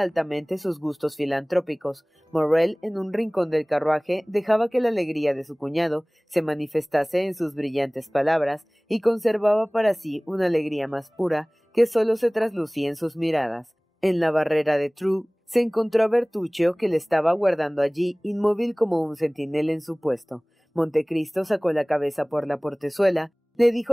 altamente sus gustos filantrópicos. Morrel, en un rincón del carruaje, dejaba que la alegría de su cuñado se manifestase en sus brillantes palabras y conservaba para sí una alegría más pura que sólo se traslucía en sus miradas. En la barrera de True se encontró a Bertuccio que le estaba guardando allí inmóvil como un centinela en su puesto. Montecristo sacó la cabeza por la portezuela le dijo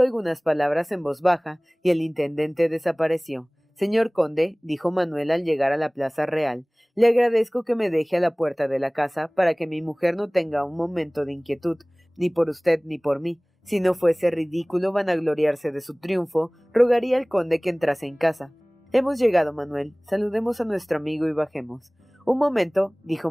algunas palabras en voz baja y el intendente desapareció. Señor conde, dijo Manuel al llegar a la plaza real, le agradezco que me deje a la puerta de la casa para que mi mujer no tenga un momento de inquietud, ni por usted ni por mí. Si no fuese ridículo vanagloriarse de su triunfo, rogaría al conde que entrase en casa. Hemos llegado, Manuel. Saludemos a nuestro amigo y bajemos. Un momento, dijo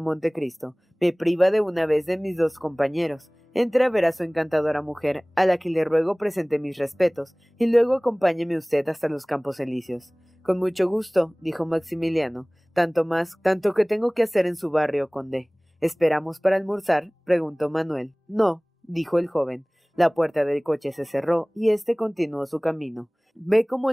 Montecristo. Me priva de una vez de mis dos compañeros. Entre a ver a su encantadora mujer, a la que le ruego presente mis respetos, y luego acompáñeme usted hasta los campos elíseos. Con mucho gusto, dijo Maximiliano, tanto más, tanto que tengo que hacer en su barrio, conde. ¿Esperamos para almorzar? preguntó Manuel. No, dijo el joven. La puerta del coche se cerró y éste continuó su camino. Ve cómo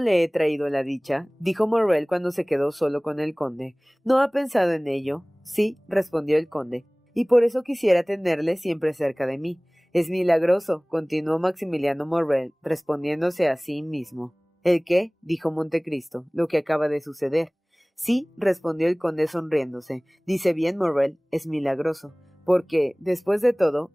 le he traído la dicha, dijo Morrel cuando se quedó solo con el conde. ¿No ha pensado en ello? Sí, respondió el conde y por eso quisiera tenerle siempre cerca de mí. Es milagroso, continuó Maximiliano Morrel, respondiéndose a sí mismo. ¿El qué? dijo Montecristo, lo que acaba de suceder. Sí, respondió el conde sonriéndose. Dice bien Morrel, es milagroso. Porque, después de todo,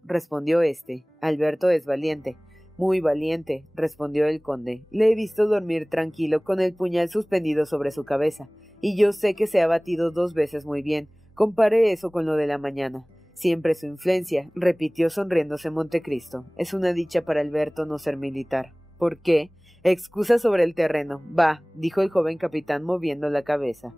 respondió éste, Alberto es valiente. Muy valiente, respondió el conde. Le he visto dormir tranquilo con el puñal suspendido sobre su cabeza, y yo sé que se ha batido dos veces muy bien. Compare eso con lo de la mañana. Siempre su influencia, repitió sonriéndose Montecristo. Es una dicha para Alberto no ser militar. ¿Por qué? Excusa sobre el terreno. Va, dijo el joven capitán moviendo la cabeza.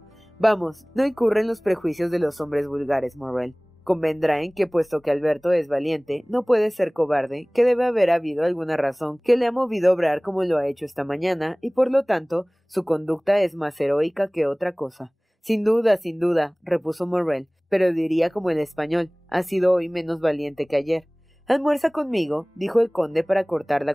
Vamos, no incurren los prejuicios de los hombres vulgares, Morrel. Convendrá en que, puesto que Alberto es valiente, no puede ser cobarde, que debe haber habido alguna razón que le ha movido a obrar como lo ha hecho esta mañana, y por lo tanto su conducta es más heroica que otra cosa. Sin duda, sin duda, repuso Morrel, pero diría como el español, ha sido hoy menos valiente que ayer. Almuerza conmigo, dijo el conde para cortar la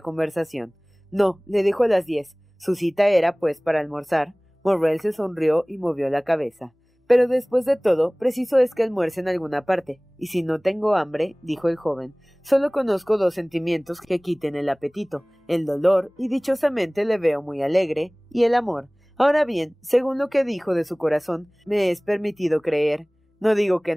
conversación. No, le dijo a las diez. Su cita era, pues, para almorzar. Morrel se sonrió y movió la cabeza. Pero después de todo, preciso es que almuerce en alguna parte, y si no tengo hambre, dijo el joven, solo conozco dos sentimientos que quiten el apetito, el dolor, y dichosamente le veo muy alegre, y el amor. Ahora bien, según lo que dijo de su corazón, me es permitido creer. No digo que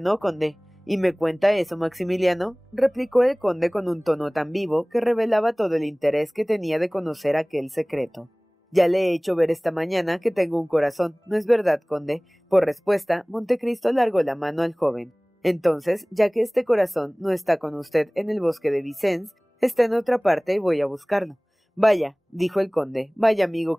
no, conde. ¿Y me cuenta eso, Maximiliano? replicó el conde con un tono tan vivo que revelaba todo el interés que tenía de conocer aquel secreto. Ya le he hecho ver esta mañana que tengo un corazón, ¿no es verdad, conde? Por respuesta, Montecristo largó la mano al joven. Entonces, ya que este corazón no está con usted en el bosque de Vicens, está en otra parte y voy a buscarlo. Vaya, dijo el conde, vaya amigo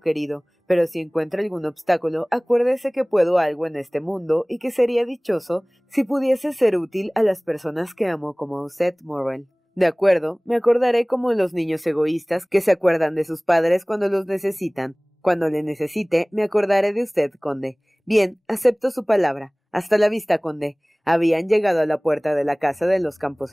querido, pero si encuentra algún obstáculo, acuérdese que puedo algo en este mundo y que sería dichoso si pudiese ser útil a las personas que amo como usted, Morrel. De acuerdo, me acordaré como los niños egoístas que se acuerdan de sus padres cuando los necesitan. Cuando le necesite, me acordaré de usted, conde. Bien, acepto su palabra. Hasta la vista, conde. Habían llegado a la puerta de la casa de los Campos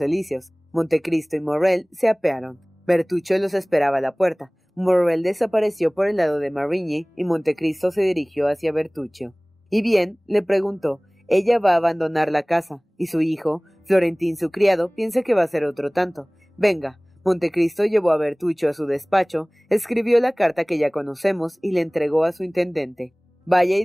Elíseos. Montecristo y Morrel se apearon. Bertuccio los esperaba a la puerta. Morrel desapareció por el lado de Marigny y Montecristo se dirigió hacia Bertuccio. ¿Y bien? le preguntó. Ella va a abandonar la casa, y su hijo, Florentín, su criado, piensa que va a ser otro tanto. Venga. Montecristo llevó a Bertucho a su despacho, escribió la carta que ya conocemos y le entregó a su intendente. Vaya y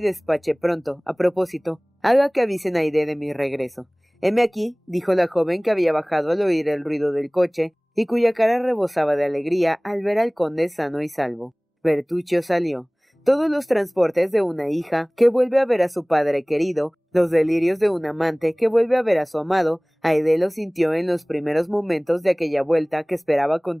despache pronto. A propósito, haga que avisen a Ide de mi regreso. Heme aquí, dijo la joven que había bajado al oír el ruido del coche y cuya cara rebosaba de alegría al ver al conde sano y salvo. Bertuccio salió. Todos los transportes de una hija que vuelve a ver a su padre querido, los delirios de un amante que vuelve a ver a su amado, Aide lo sintió en los primeros momentos de aquella vuelta que esperaba con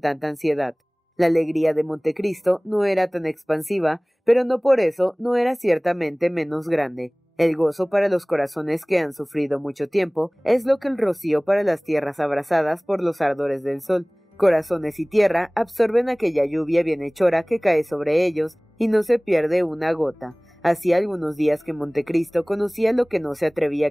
tanta ansiedad. La alegría de Montecristo no era tan expansiva, pero no por eso no era ciertamente menos grande. El gozo para los corazones que han sufrido mucho tiempo es lo que el rocío para las tierras abrasadas por los ardores del sol. Corazones y tierra absorben aquella lluvia bienhechora que cae sobre ellos y no se pierde una gota. Hacía algunos días que Montecristo conocía lo que no se atrevía a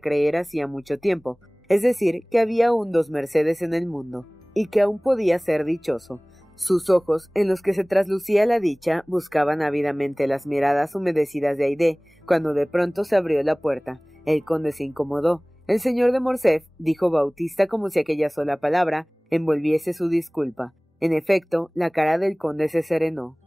creer hacía mucho tiempo, es decir, que había aún dos Mercedes en el mundo, y que aún podía ser dichoso. Sus ojos, en los que se traslucía la dicha, buscaban ávidamente las miradas humedecidas de Aide, cuando de pronto se abrió la puerta. El conde se incomodó. El señor de Morcerf, dijo Bautista como si aquella sola palabra envolviese su disculpa. En efecto, la cara del conde se serenó.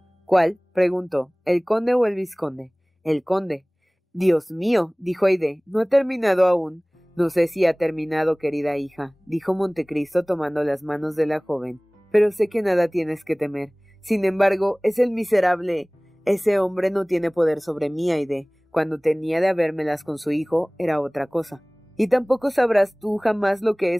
¿Cuál? preguntó. ¿El conde o el vizconde? El conde. Dios mío, dijo Aide, no ha terminado aún. No sé si ha terminado, querida hija, dijo Montecristo tomando las manos de la joven pero sé que nada tienes que temer. Sin embargo, es el miserable. Ese hombre no tiene poder sobre mí, Aide. Cuando tenía de habérmelas con su hijo, era otra cosa. Y tampoco sabrás tú jamás lo que he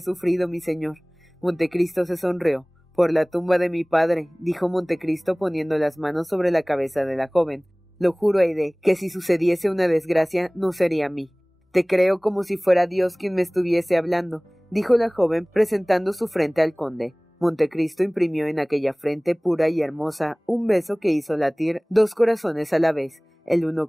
sufrido, mi señor. Montecristo se sonrió. Por la tumba de mi padre, dijo Montecristo poniendo las manos sobre la cabeza de la joven. Lo juro, Aide, que si sucediese una desgracia, no sería a mí. Te creo como si fuera Dios quien me estuviese hablando, dijo la joven presentando su frente al conde. Montecristo imprimió en aquella frente pura y hermosa un beso que hizo latir dos corazones a la vez, el uno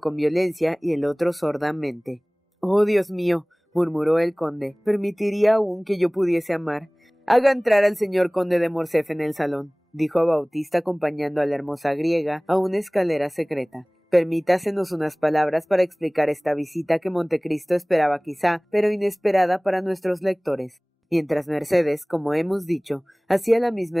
con violencia y el otro sordamente. Oh, Dios mío, murmuró el conde, permitiría aún que yo pudiese amar. Haga entrar al señor conde de Morcef en el salón, dijo Bautista acompañando a la hermosa griega a una escalera secreta. Permítasenos unas palabras para explicar esta visita que Montecristo esperaba quizá, pero inesperada para nuestros lectores mientras Mercedes, como hemos dicho, hacía la misma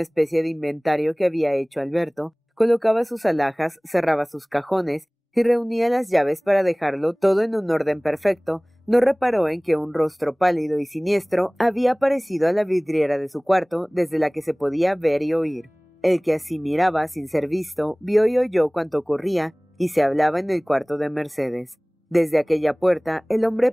especie de inventario que había hecho Alberto, colocaba sus alhajas, cerraba sus cajones y reunía las llaves para dejarlo todo en un orden perfecto, no reparó en que un rostro pálido y siniestro había aparecido a la vidriera de su cuarto desde la que se podía ver y oír. El que así miraba sin ser visto, vio y oyó cuanto ocurría y se hablaba en el cuarto de Mercedes. Desde aquella puerta, el hombre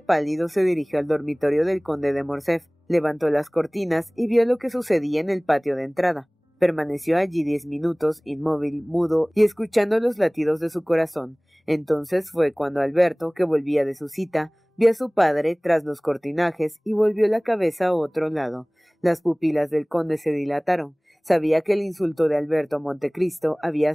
pálido se dirigió al dormitorio del conde de Morcerf, levantó las cortinas y vio lo que sucedía en el patio de entrada. Permaneció allí diez minutos, inmóvil, mudo y escuchando los latidos de su corazón. Entonces fue cuando Alberto, que volvía de su cita, vio a su padre tras los cortinajes y volvió la cabeza a otro lado. Las pupilas del conde se dilataron. Sabía que el insulto de Alberto a Montecristo había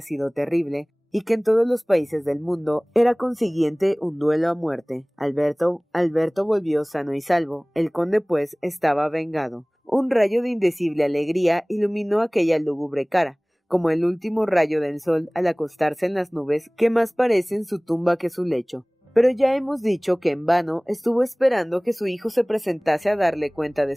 sido terrible, y que en todos los países del mundo era consiguiente un duelo a muerte. Alberto, Alberto volvió sano y salvo. El conde, pues, estaba vengado. Un rayo de indecible alegría iluminó aquella lúgubre cara, como el último rayo del sol al acostarse en las nubes que más parecen su tumba que su lecho. Pero ya hemos dicho que en vano estuvo esperando que su hijo se presentase a darle cuenta de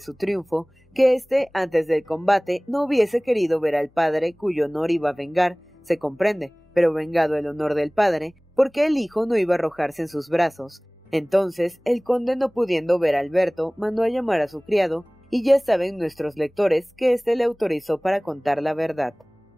su triunfo, que éste, antes del combate, no hubiese querido ver al padre cuyo honor iba a vengar, se comprende, pero vengado el honor del padre, porque el hijo no iba a arrojarse en sus brazos. Entonces, el conde no pudiendo ver a Alberto, mandó a llamar a su criado, y ya saben nuestros lectores que éste le autorizó para contar la verdad.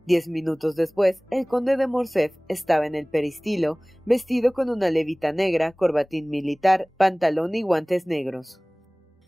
Diez minutos después, el conde de Morcerf estaba en el peristilo, vestido con una levita negra, corbatín militar, pantalón y guantes negros.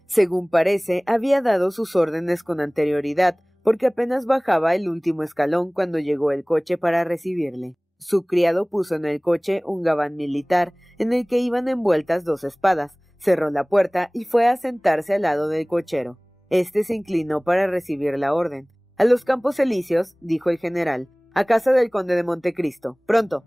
Según parece, había dado sus órdenes con anterioridad, porque apenas bajaba el último escalón cuando llegó el coche para recibirle. Su criado puso en el coche un gabán militar en el que iban envueltas dos espadas, cerró la puerta y fue a sentarse al lado del cochero. Este se inclinó para recibir la orden. A los campos elíseos, dijo el general, a casa del conde de Montecristo. Pronto.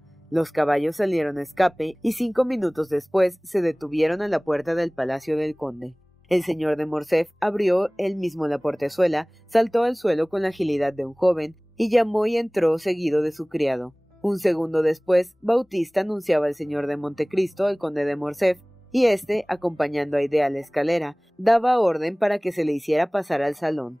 Los caballos salieron a escape y cinco minutos después se detuvieron a la puerta del palacio del conde. El señor de Morcerf abrió él mismo la portezuela, saltó al suelo con la agilidad de un joven, y llamó y entró seguido de su criado. Un segundo después, Bautista anunciaba al señor de Montecristo al conde de Morcerf, y éste, acompañando a Idea a la escalera, daba orden para que se le hiciera pasar al salón.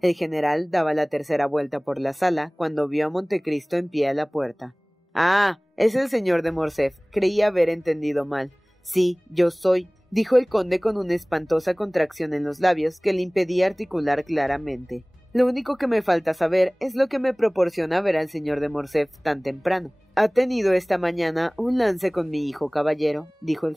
El general daba la tercera vuelta por la sala cuando vio a Montecristo en pie a la puerta. Ah, es el señor de Morcerf. Creía haber entendido mal. Sí, yo soy, dijo el conde con una espantosa contracción en los labios que le impedía articular claramente. Lo único que me falta saber es lo que me proporciona ver al señor de Morcerf tan temprano. Ha tenido esta mañana un lance con mi hijo, caballero, dijo el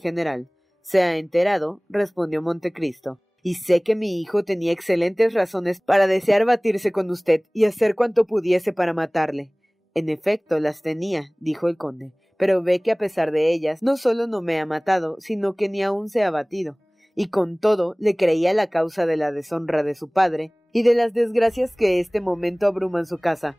general. Se ha enterado, respondió Montecristo, y sé que mi hijo tenía excelentes razones para desear batirse con usted y hacer cuanto pudiese para matarle. En efecto, las tenía, dijo el conde, pero ve que a pesar de ellas, no solo no me ha matado, sino que ni aun se ha batido. Y con todo, le creía la causa de la deshonra de su padre y de las desgracias que este momento abruman su casa.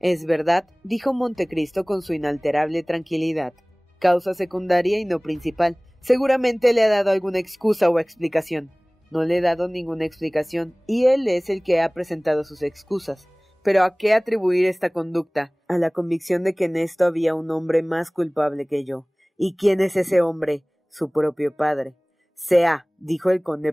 Es verdad, dijo Montecristo con su inalterable tranquilidad. Causa secundaria y no principal, Seguramente le ha dado alguna excusa o explicación. No le he dado ninguna explicación, y él es el que ha presentado sus excusas. Pero ¿a qué atribuir esta conducta? A la convicción de que en esto había un hombre más culpable que yo. ¿Y quién es ese hombre? Su propio padre. Sea, dijo el conde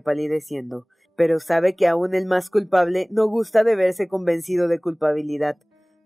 palideciendo, pero sabe que aún el más culpable no gusta de verse convencido de culpabilidad.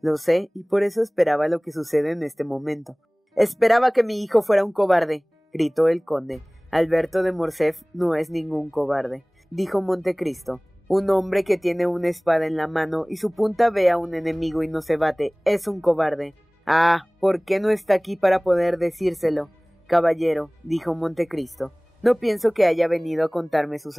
Lo sé, y por eso esperaba lo que sucede en este momento. Esperaba que mi hijo fuera un cobarde, gritó el conde. Alberto de Morcerf no es ningún cobarde, dijo Montecristo. Un hombre que tiene una espada en la mano y su punta ve a un enemigo y no se bate es un cobarde. Ah, ¿por qué no está aquí para poder decírselo? Caballero, dijo Montecristo, no pienso que haya venido a contarme sus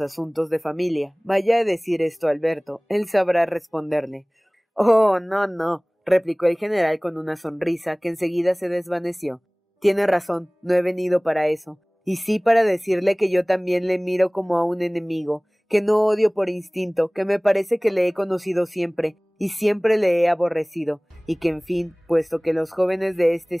asuntos de familia. Vaya a decir esto a Alberto, él sabrá responderle. Oh, no, no, replicó el general con una sonrisa que enseguida se desvaneció. Tiene razón, no he venido para eso, y sí para decirle que yo también le miro como a un enemigo, que no odio por instinto, que me parece que le he conocido siempre, y siempre le he aborrecido, y que en fin, puesto que los jóvenes de este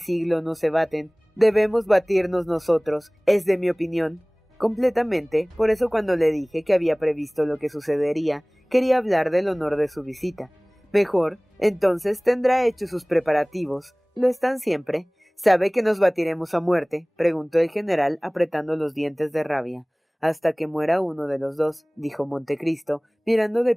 siglo no se baten, debemos batirnos nosotros, es de mi opinión. Completamente, por eso cuando le dije que había previsto lo que sucedería, quería hablar del honor de su visita. Mejor, entonces tendrá hecho sus preparativos. Lo están siempre. ¿Sabe que nos batiremos a muerte? preguntó el general apretando los dientes de rabia. Hasta que muera uno de los dos, dijo Montecristo, mirando de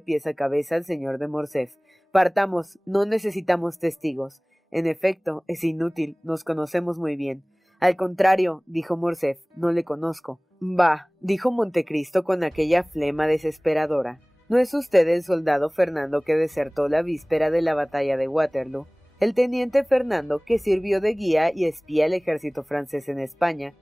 pies a cabeza al señor de Morcerf. Partamos, no necesitamos testigos. En efecto, es inútil, nos conocemos muy bien. Al contrario, dijo Morcerf, no le conozco. Bah, dijo Montecristo con aquella flema desesperadora. ¿No es usted el soldado Fernando que desertó la víspera de la batalla de Waterloo? El teniente Fernando, que sirvió de guía y espía al ejército francés en España,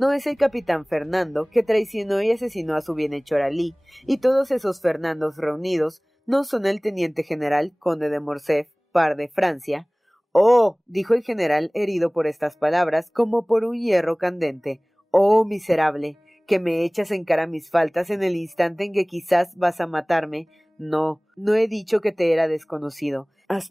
no es el capitán Fernando, que traicionó y asesinó a su bienhechor Ali, y todos esos Fernandos reunidos no son el teniente general, conde de Morcerf, par de Francia. Oh, dijo el general herido por estas palabras como por un hierro candente. Oh, miserable, que me echas en cara mis faltas en el instante en que quizás vas a matarme. No, no he dicho que te era desconocido. Has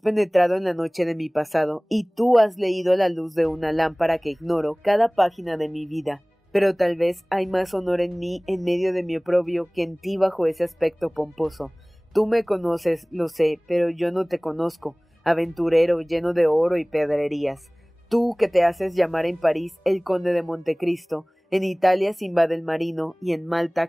penetrado en la noche de mi pasado, y tú has leído a la luz de una lámpara que ignoro cada página de mi vida. Pero tal vez hay más honor en mí en medio de mi oprobio que en ti bajo ese aspecto pomposo. Tú me conoces, lo sé, pero yo no te conozco, aventurero lleno de oro y pedrerías. Tú que te haces llamar en París el conde de Montecristo, en Italia Simba del Marino y en Malta,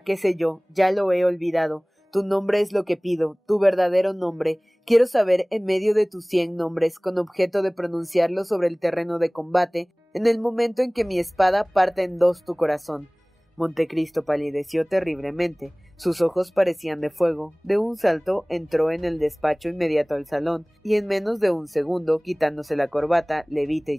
qué sé yo, ya lo he olvidado, tu nombre es lo que pido, tu verdadero nombre. Quiero saber, en medio de tus cien nombres, con objeto de pronunciarlo sobre el terreno de combate, en el momento en que mi espada parte en dos tu corazón. Montecristo palideció terriblemente. Sus ojos parecían de fuego. De un salto entró en el despacho inmediato al salón, y en menos de un segundo, quitándose la corbata, levita y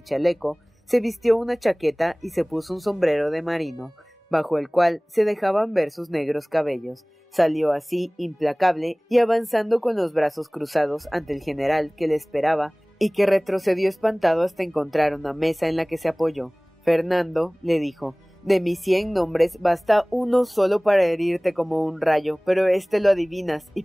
chaleco, se vistió una chaqueta y se puso un sombrero de marino, bajo el cual se dejaban ver sus negros cabellos. Salió así, implacable, y avanzando con los brazos cruzados ante el general que le esperaba, y que retrocedió espantado hasta encontrar una mesa en la que se apoyó. Fernando le dijo De mis cien nombres basta uno solo para herirte como un rayo, pero éste lo adivinas y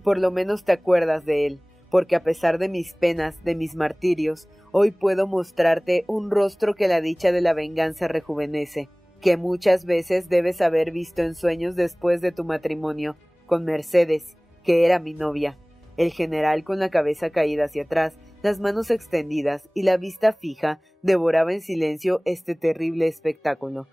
por lo menos te acuerdas de él, porque a pesar de mis penas, de mis martirios, hoy puedo mostrarte un rostro que la dicha de la venganza rejuvenece, que muchas veces debes haber visto en sueños después de tu matrimonio, con Mercedes, que era mi novia. El general, con la cabeza caída hacia atrás, las manos extendidas y la vista fija, devoraba en silencio este terrible espectáculo.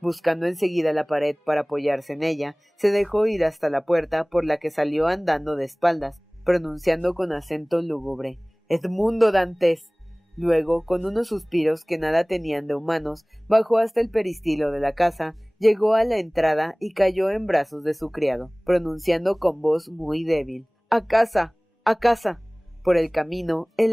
Buscando enseguida la pared para apoyarse en ella, se dejó ir hasta la puerta por la que salió andando de espaldas, pronunciando con acento lúgubre Edmundo Dantes. Luego, con unos suspiros que nada tenían de humanos, bajó hasta el peristilo de la casa, llegó a la entrada y cayó en brazos de su criado, pronunciando con voz muy débil A casa. a casa. Por el camino, el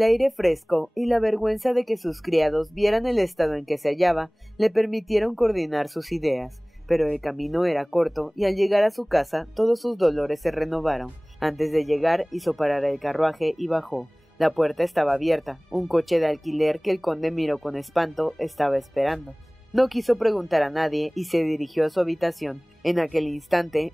aire fresco y la vergüenza de que sus criados vieran el estado en que se hallaba le permitieron coordinar sus ideas, pero el camino era corto y al llegar a su casa todos sus dolores se renovaron. Antes de llegar hizo parar el carruaje y bajó. La puerta estaba abierta. Un coche de alquiler que el conde miró con espanto estaba esperando. No quiso preguntar a nadie y se dirigió a su habitación. En aquel instante,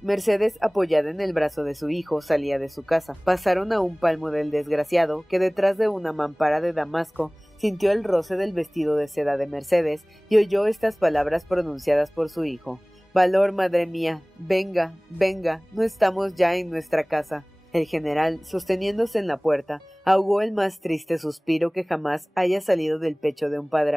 Mercedes, apoyada en el brazo de su hijo, salía de su casa. Pasaron a un palmo del desgraciado, que detrás de una mampara de damasco sintió el roce del vestido de seda de Mercedes y oyó estas palabras pronunciadas por su hijo. Valor, madre mía. Venga, venga, no estamos ya en nuestra casa. El general, sosteniéndose en la puerta, ahogó el más triste suspiro que jamás haya salido del pecho de un padre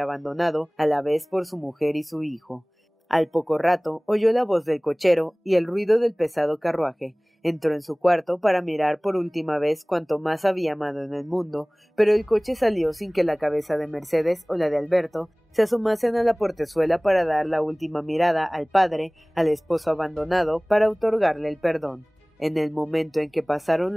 abandonado a la vez por su mujer y su hijo. Al poco rato oyó la voz del cochero y el ruido del pesado carruaje. Entró en su cuarto para mirar por última vez cuanto más había amado en el mundo, pero el coche salió sin que la cabeza de Mercedes o la de Alberto se asomasen a la portezuela para dar la última mirada al padre, al esposo abandonado, para otorgarle el perdón. En el momento en que pasaron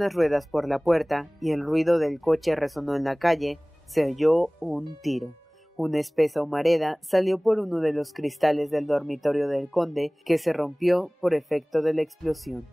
las ruedas por la puerta y el ruido del coche resonó en la calle, se oyó un tiro. Una espesa humareda salió por uno de los cristales del dormitorio del conde, que se rompió por efecto de la explosión.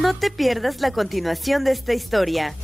No te pierdas la continuación de esta historia.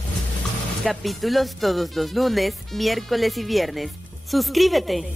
Capítulos todos los lunes, miércoles y viernes. Suscríbete.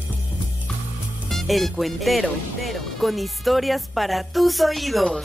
El Cuentero, con historias para tus oídos.